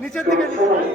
নিচের দিকে সবসময়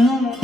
Mm-hmm.